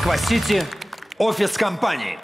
Москва-Сити, офис компании.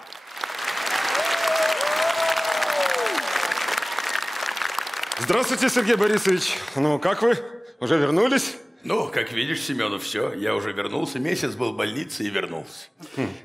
Здравствуйте, Сергей Борисович. Ну, как вы? Уже вернулись? Ну, как видишь, Семенов, все. Я уже вернулся. Месяц был в больнице и вернулся.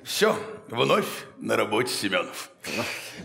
Все, вновь на работе, Семенов.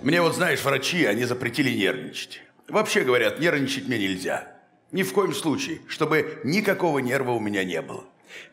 Мне вот, знаешь, врачи, они запретили нервничать. Вообще говорят, нервничать мне нельзя. Ни в коем случае, чтобы никакого нерва у меня не было.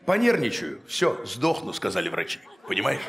Понервничаю, все, сдохну, сказали врачи. Понимаешь?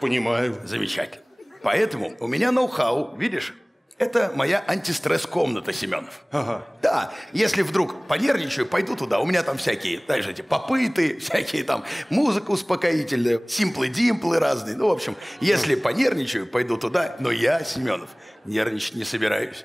Понимаю. Замечательно. Поэтому у меня ноу-хау, видишь? Это моя антистресс-комната, Семенов. Ага. Да, если вдруг понервничаю, пойду туда. У меня там всякие, знаешь, эти попыты, всякие там музыка успокоительная, симплы-димплы разные. Ну, в общем, если понервничаю, пойду туда. Но я, Семенов, нервничать не собираюсь.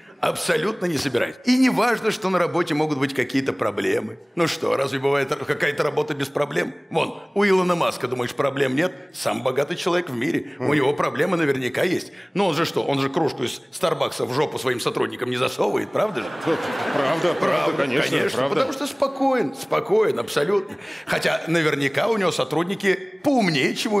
Абсолютно не собираюсь. И не важно, что на работе могут быть какие-то проблемы. Ну что, разве бывает какая-то работа без проблем? Вон, у Илона Маска, думаешь, проблем нет? Сам богатый человек в мире. У него проблемы наверняка есть. Но он же что, он же кружку из Старбакса в жопу своим сотрудникам не засовывает, правда же? Правда, правда, конечно, правда. Потому что спокоен, спокоен, абсолютно. Хотя наверняка у него сотрудники поумнее, чем у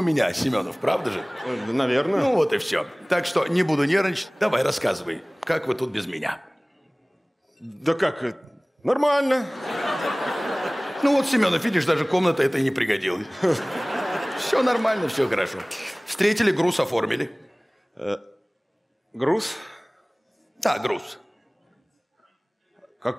меня, Семенов, правда же? Э, Наверное. Ну вот и все. Так что не буду нервничать. Давай, рассказывай, как вы тут без меня? Да как? э, Нормально. Ну вот, Семенов, видишь, даже комната это и не пригодилась. Все нормально, все хорошо. Встретили, груз оформили. Груз? Да, груз. Как?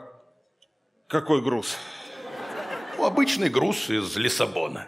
Какой груз? Ну, обычный груз из Лиссабона.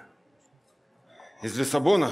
Из Лиссабона?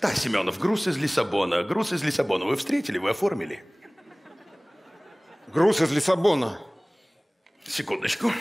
Да, Семенов, груз из Лиссабона. Груз из Лиссабона. Вы встретили, вы оформили. Груз из Лиссабона. Секундочку.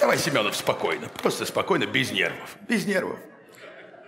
Давай, Семенов, спокойно. Просто спокойно, без нервов. Без нервов.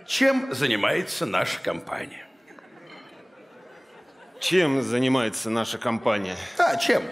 Чем занимается наша компания? Чем занимается наша компания? А, чем?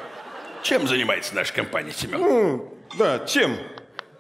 Чем занимается наша компания, Семенов? Ну, да, чем?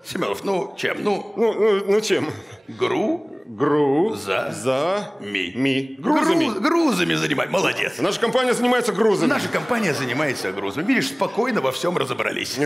Семенов, ну, чем? Ну, Ну, ну, ну чем? гру... Гру... За- За... Ми. Ми. Грузами. Груз- грузами занимается. Молодец. Наша компания занимается грузами. Наша компания занимается грузом. Видишь, спокойно во всем разобрались.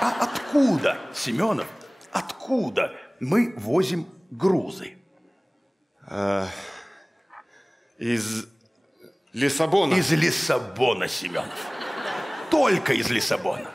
А откуда, Семенов, откуда мы возим грузы? Из Лиссабона. Из Лиссабона, Семенов. Только из Лиссабона.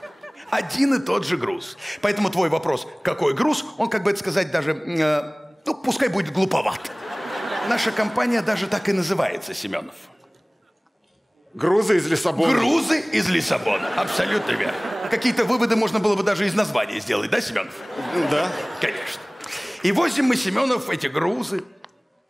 Один и тот же груз. Поэтому твой вопрос, какой груз, он, как бы это сказать, даже, э, ну, пускай будет глуповат. Наша компания даже так и называется, Семенов. Грузы из Лиссабона. Грузы из Лиссабона. Абсолютно верно. Какие-то выводы можно было бы даже из названия сделать, да, Семенов? Да. Конечно. И возим мы, Семенов, эти грузы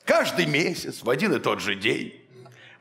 каждый месяц в один и тот же день.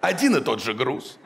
Один и тот же груз.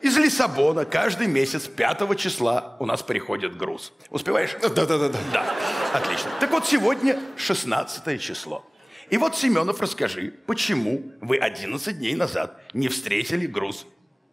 Из Лиссабона каждый месяц 5 числа у нас приходит груз. Успеваешь? Да-да-да. Да, отлично. Так вот, сегодня 16 число. И вот, Семенов, расскажи, почему вы 11 дней назад не встретили груз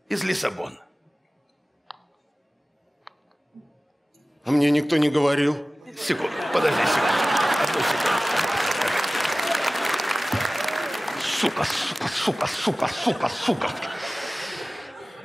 из Лиссабона? А мне никто не говорил. Секунду, подожди секунду. Одну секунду. Сука, сука, сука, сука, сука, сука.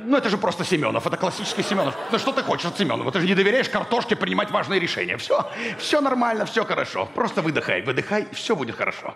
Ну это же просто Семенов, это классический Семенов. Ну что ты хочешь от Семенова? Ты же не доверяешь картошке принимать важные решения. Все, все нормально, все хорошо. Просто выдыхай, выдыхай, все будет хорошо.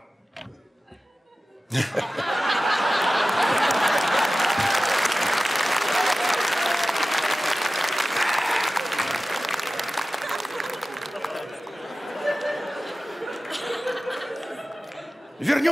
Вернемся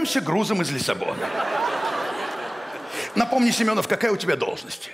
к грузам из Лиссабона. Напомни, Семенов, какая у тебя должность?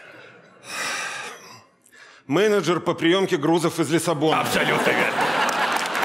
Менеджер по приемке грузов из Лиссабона. Абсолютно верно.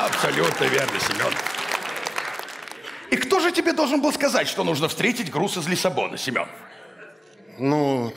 Абсолютно верно, Семен. И кто же тебе должен был сказать, что нужно встретить груз из Лиссабона, Семен? Ну,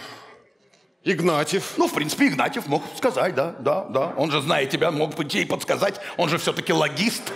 Игнатьев. Ну, в принципе, Игнатьев мог сказать, да, да, да. Он же знает тебя, мог бы тебе и подсказать. Он же все-таки логист.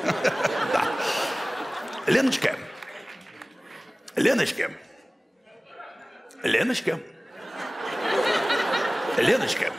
Леночка. Леночка. Леночка. Леночка.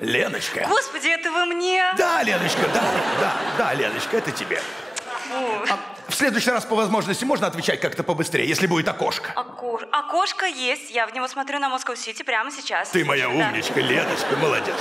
Леночка. Господи, это вы мне? Да, Леночка, да, да, да, Леночка, это тебе. Фу. А следующий раз по возможности можно отвечать как-то побыстрее, если будет окошко. Окош- Окошко есть. Я в него смотрю на Москва-Сити прямо сейчас. Ты моя Да. умничка, Леночка, молодец.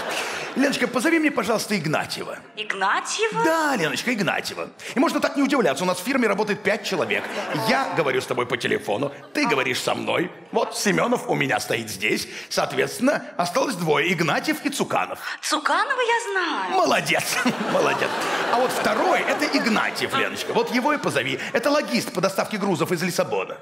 Леночка, позови мне, пожалуйста, Игнатьева. Игнатьева? Да, Леночка, Игнатьева. И можно так не удивляться, у нас в фирме работает пять человек. Я говорю с тобой по телефону, ты говоришь со мной. Вот Семенов у меня стоит здесь. Соответственно, осталось двое, Игнатьев и Цуканов. Цуканова я знаю. Молодец, молодец. А вот второй, это Игнатьев, Леночка. Вот его и позови. Это логист по доставке грузов из Лиссабона.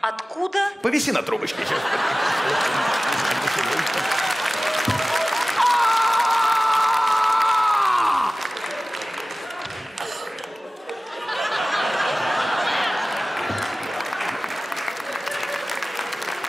Откуда? Повиси на трубочке сейчас.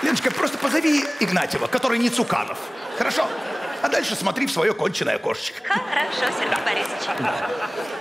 Леночка, просто позови Игнатьева, который не Цуканов. Хорошо? А дальше смотри в свое конченое окошечко. Хорошо, Сергей Борисович.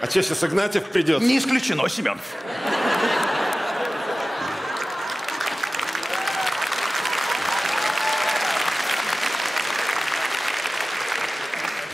А че сейчас Игнатьев придет? Не исключено, Семенов.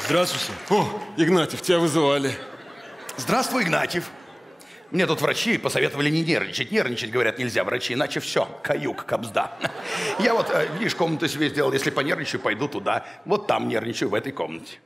Здравствуйте. О, Игнатьев, тебя вызывали. Здравствуй, Игнатьев. Мне тут врачи посоветовали не нервничать. Нервничать, говорят, нельзя врачи, иначе все, каюк, кобзда. Я вот, э, видишь, комнату себе сделал. Если понервничаю, пойду туда. Вот там нервничаю, в этой комнате.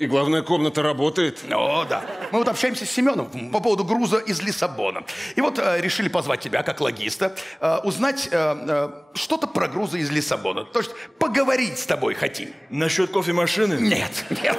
И главная комната работает. О, да. Мы вот общаемся с Семеновым по поводу груза из Лиссабона. И вот э, решили позвать тебя, как логиста, э, узнать э, э, что-то про грузы из Лиссабона. То есть поговорить с тобой хотим. Насчет кофемашины? Нет, нет, нет,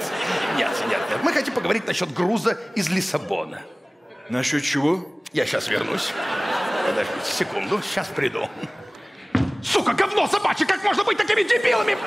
нет, нет. Мы хотим поговорить насчет груза из Лиссабона. Насчет чего? Я сейчас вернусь. Подождите секунду, сейчас приду. Сука, говно собачье, как можно быть такими дебилами?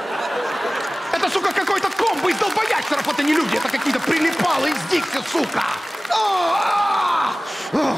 Это, сука, какой-то комбо из долбоящеров, это не люди, это какие-то прилипалы из Дикси, сука! А! А!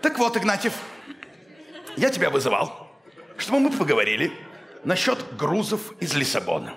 Так вот, Игнатьев, я тебя вызывал, чтобы мы поговорили насчет грузов из Лиссабона.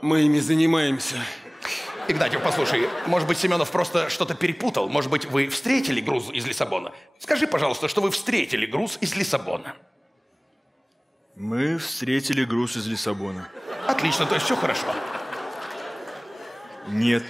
Мы ими занимаемся. Игнатьев, послушай, может быть, Семенов просто что-то перепутал? Может быть, вы встретили груз из Лиссабона? Скажи, пожалуйста, что вы встретили груз из Лиссабона. Мы встретили груз из Лиссабона. Отлично, то есть все хорошо. Нет,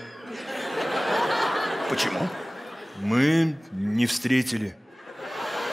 Почему? мы не встретили.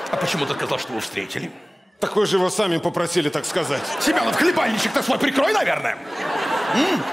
А почему ты сказал, что вы встретили? Так вы же его сами попросили, так сказать. Семенов, хлебальничек-то свой прикрой, наверное. М?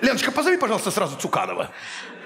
Леночка, позови, пожалуйста, сразу Цуканова.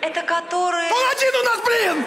Это который... Он один у нас, блин!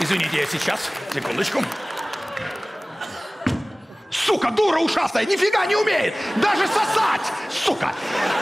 Извините, я сейчас. Секундочку. Сука, дура ушастая, нифига не умеет! Даже сосать! Сука!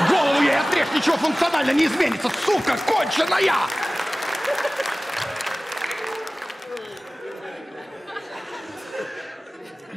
Голову ей отрежь, ничего функционально не изменится! Сука, конченая!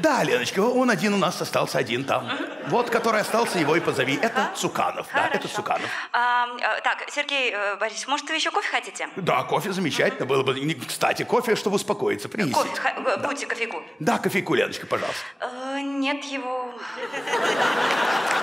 Да, Леночка, он один у нас остался один там. Вот, который остался, его и позови. Это Цуканов. Да, это. Цуканов. А, э, так, Сергей э, Борисович, может, вы еще кофе хотите? Да, кофе замечательно было бы. Кстати, кофе, чтобы успокоиться, принеси. Кофе, э, будьте кофейку. Да, кофейку, Леночка, пожалуйста. Э, нет его.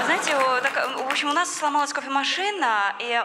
Знаете, так, в общем, у нас сломалась кофемашина, и...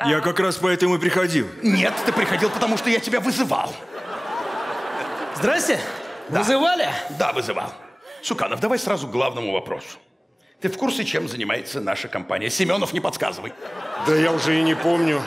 э, Я как раз поэтому и приходил. Нет, ты приходил, потому что я тебя вызывал. Здрасте. Вызывали? Да, вызывал. Суканов, давай сразу к главному вопросу. Ты в курсе, чем занимается наша компания? Семенов, не подсказывай. Да я уже и не помню.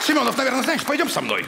Семенов, наверное, знаешь, пойдем со мной.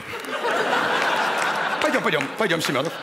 Пойдем, пойдем, пойдем, Семенов.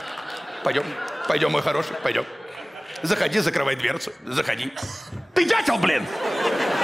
Пойдем, пойдем, мой хороший, пойдем. Заходи, закрывай дверцу, заходи. Ты дятел, блин!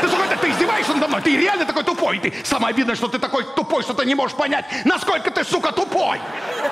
Ты, сука, ты, ты издеваешься надо мной? Ты реально такой тупой? Ты самое обидное, что ты такой тупой, что ты не можешь понять, насколько ты, сука, тупой!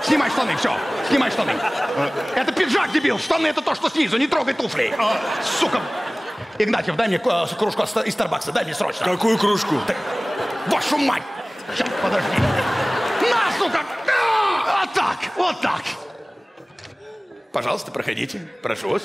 Снимай штаны, все, снимай штаны. Это пиджак, дебил, штаны это то, что снизу, не трогай туфли. Сука! Игнатьев, дай мне э, кружку из Старбакса, дай мне срочно. Какую кружку? Ты- Вашу мать! Сейчас, подожди. На, сука! А! Вот так, вот так. Пожалуйста, проходите. Прошу вас.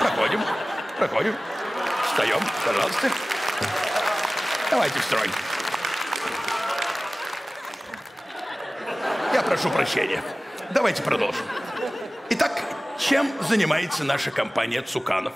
Проходим, проходим. Встаем, пожалуйста. Давайте в строй. Я прошу прощения. Давайте продолжим. Итак, чем занимается наша компания Цуканов?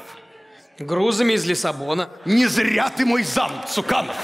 Грузами из Лиссабона. Не зря ты мой зам, Цуканов.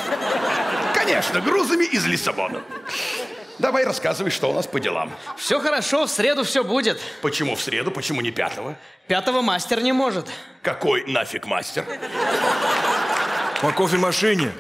Конечно, грузами из Лиссабона. Давай рассказывай, что у нас по делам. Все хорошо, в среду все будет. Почему в среду, почему не пятого? Пятого мастер не может. Какой нафиг мастер? По кофемашине.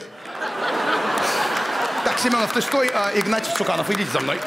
Так, Семенов, ты стой, а Игнатьев, Суканов, идите за мной.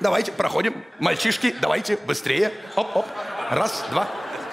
Давайте, проходим. Мальчишки, давайте, быстрее. Оп-оп. Раз, два.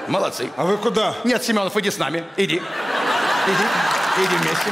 Молодцы. А вы куда? Нет, Семенов, иди с нами. Иди. Иди. Иди вместе.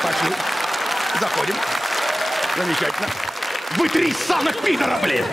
Пошли. Заходим. Замечательно. Вы три ссаных пидора, блин!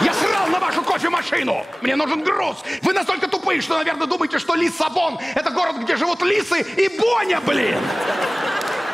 Я срал на вашу кофемашину! Мне нужен груз! Вы настолько тупые, что, наверное, думаете, что Лиссабон — это город, где живут лисы и Боня, блин!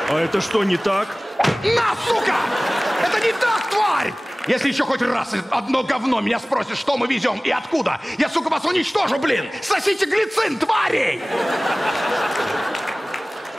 А это что, не так? На, сука! Это не так, тварь! Если еще хоть раз одно говно меня спросит, что мы везем и откуда, я, сука, вас уничтожу, блин! Сосите глицин, твари!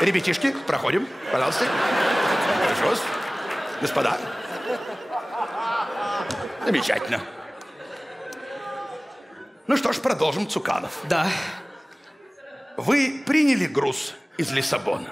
Ребятишки, проходим, пожалуйста. Хорошо. Господа. Замечательно. Ну что ж, продолжим Цуканов. Да. Вы приняли груз из Лиссабона?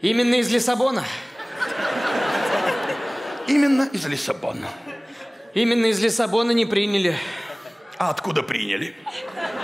Именно из Лиссабона. Именно из Лиссабона. Именно из Лиссабона не приняли. А откуда приняли?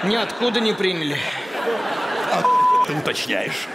Ниоткуда не приняли. Ты уточняешь.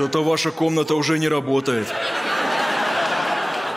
Что-то ваша комната уже не работает.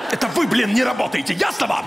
Это вы, блин, не работаете, ясно вам?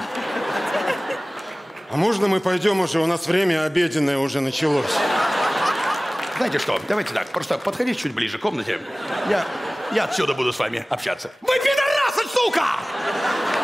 А можно мы пойдем уже? У нас время обеденное уже началось. Знаете что, давайте так, просто подходите чуть ближе к комнате. Я, я отсюда буду с вами общаться. Вы пидорасы, сука!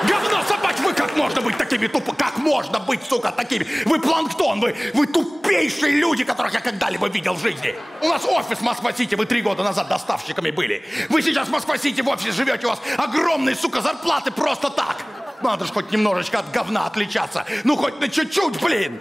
Говно собать, вы как можно быть такими тупо, как можно быть, сука, такими? Вы планктон, вы, вы тупейшие люди, которых я когда-либо видел в жизни. У нас офис Москва-Сити, вы три года назад доставщиками были. Вы сейчас в Москва-Сити в офисе живете, у вас огромные, сука, зарплаты просто так. Надо же хоть немножечко от говна отличаться. Ну, хоть на чуть-чуть, блин.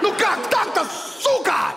Ну как так-то, сука?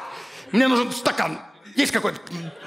Мне нужен стакан. Есть какой-то?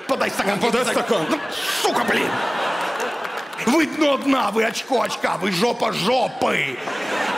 Подай стакан. Подай стакан. Ну, сука, блин. Вы дно дна, вы очко очка, вы жопа жопы.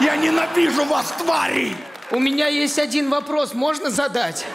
Я ненавижу вас, твари. У меня есть один вопрос, можно задать?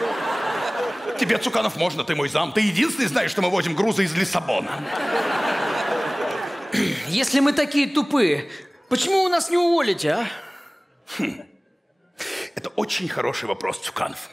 Тебе, Цуканов, можно, ты мой зам. Ты единственный знаешь, что мы возим грузы из Лиссабона. Если мы такие тупые, почему вы нас не уволите, а? Это очень хороший вопрос, Цуканов.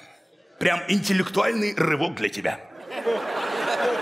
Прям интеллектуальный рывок для тебя.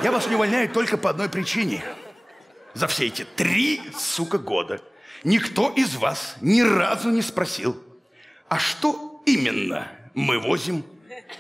Я вас не увольняю только по одной причине. За все эти три, сука, года никто из вас ни разу не спросил, а что именно мы возим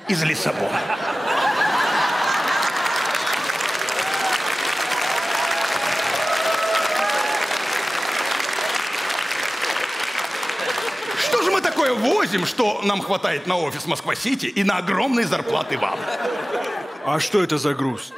из Лиссабона? Что же мы такое возим, что нам хватает на офис Москва-Сити и на огромные зарплаты вам? А что это за груз?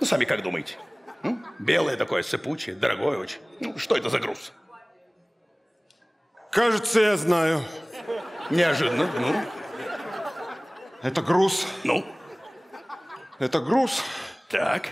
Ну, сами как думаете? Белое такое, сыпучее, дорогое очень. Ну, что это за груз? Кажется, я знаю. Неожиданно. Ну, Это груз. ну, Это груз так.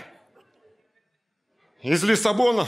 из Лиссабона.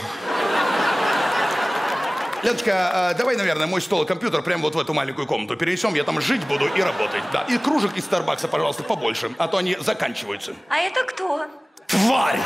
Леночка, а, давай, наверное, мой стол и компьютер прямо вот в эту маленькую комнату перенесем. Я там жить буду и работать. Да. И кружек из Старбакса, пожалуйста, побольше, а то они заканчиваются. А это кто? Тварь!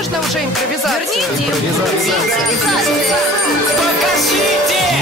Можно уже импровизацию?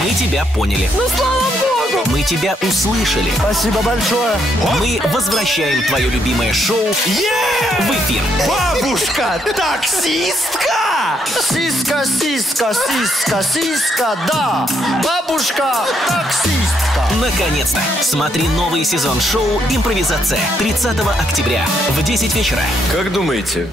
Мы тебя поняли. Ну, слава богу! Мы тебя услышали. Спасибо большое. Мы возвращаем твое любимое шоу в эфир. Бабушка, таксистка! Сиска, сиска, сиска, сиска, да! Бабушка, таксистка! Наконец-то! Смотри новый сезон шоу «Импровизация» 30 октября в 10 вечера. Как думаете,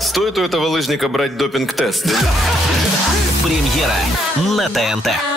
стоит у этого лыжника брать допинг-тест? Премьера на ТНТ.